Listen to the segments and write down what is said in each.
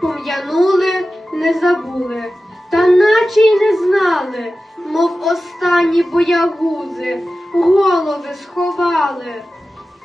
пом'янули, не забули, та наче й не знали, мов останні боягузи, голови сховали.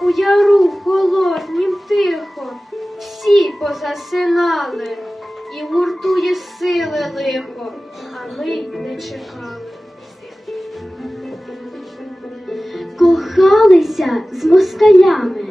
У яру холоднім тихо, всі позасинали, і гуртує сили лихо, а ми не чекали. Кохалися з москалями,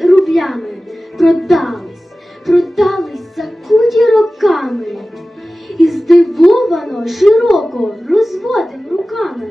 рублями продались, продались закуті роками, і здивовано широко розводим руками.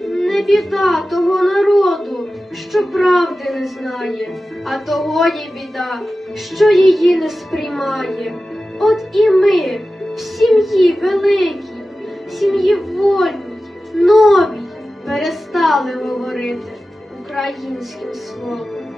Не біда того народу, що правди не знає, а того є біда, що її не сприймає. От і ми в сім'ї великій, в сім'ї вольній, новій перестали говорити українським словом.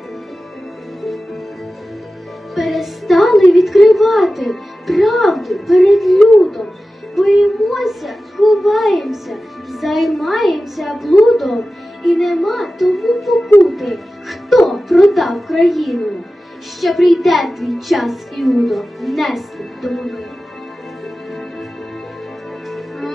Перестали відкривати правду перед людом, боїмося, ховаємося, займаємося блудом, і нема тому покути, хто продав країну. Ще прийде твій час, Іудо, нести домови.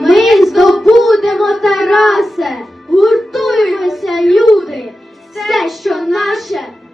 Ми здобудемо, Тарасе,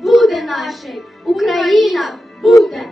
буде наше. Україна буде